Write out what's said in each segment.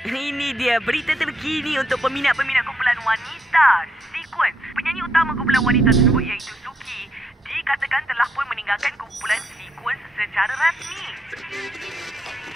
Ini dia berita terkini untuk peminat-peminat kumpulan wanita Sequence. Penyanyi utama kumpulan wanita tersebut iaitu Suki dikatakan telah pun meninggalkan kumpulan Sequence secara rasmi.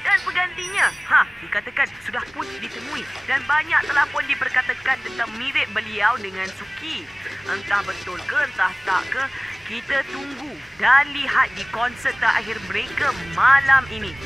Dan penggantinya, ha, dikatakan sudah pun ditemui dan banyak telah pun diperkatakan tentang mirip beliau dengan Suki. Entah betul ke, entah tak ke, kita tunggu dan lihat di konsert terakhir mereka malam ini.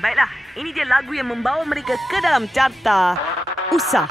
Baiklah, ini dia lagu yang membawa mereka ke dalam carta. Usah.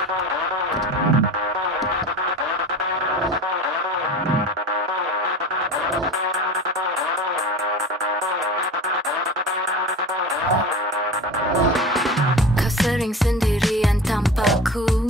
Kau sering sendirian tanpaku.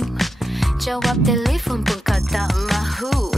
Jawab telefon pun kau tak mahu.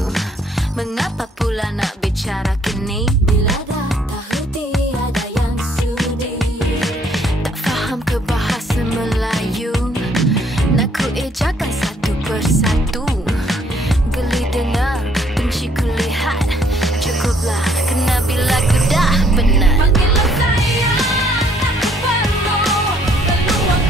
Mengapa pula nak bicara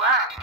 Wow.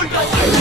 Full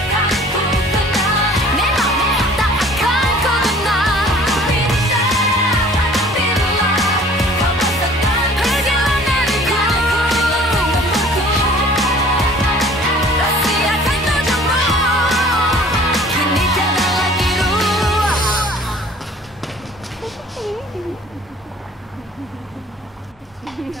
Thank you.